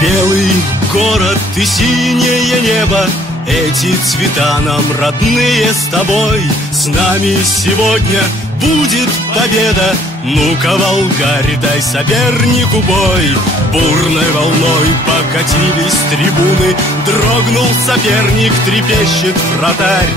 Белый город и синее небо Эти цвета нам родные с тобой. С нами сегодня будет победа. Ну-ка, Волгарь, дай сопернику бой. Бурной волной покатились трибуны Дрогнул соперник, трепещет вратарь.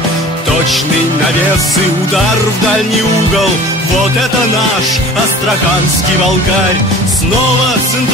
Точный навес и удар в дальний угол. Вот это наш астраханский волгарь. Снова центральный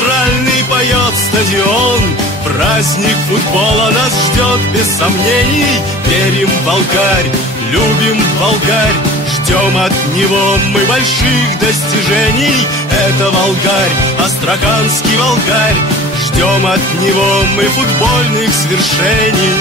поет стадион. Праздник футбола нас ждет без сомнений. Верим в волгарь, любим волгарь Ждем от него мы больших достижений. Это волгарь, астраханский волгарь. Ждем от него мы футбольных свершений.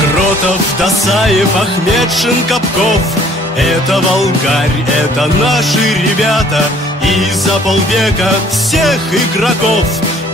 Кротов, Досаев, Ахмедшин, Капков Это Волгарь, это наши ребята. И за полвека всех игроков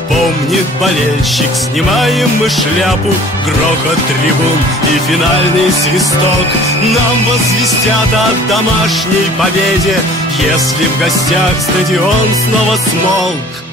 Помнит болельщик, снимаем мы шляпу Грохот трибун и финальный свисток. Нам возвестят о домашней победе Если в гостях стадион снова смолк.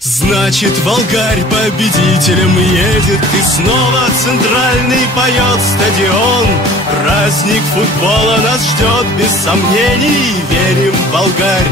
Значит, Волгарь победителем едет И снова центральный поет стадион Праздник футбола нас ждет без сомнений Верим в Волгарь,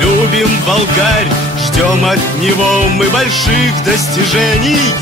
любим Волгарь Ждем от него мы больших достижений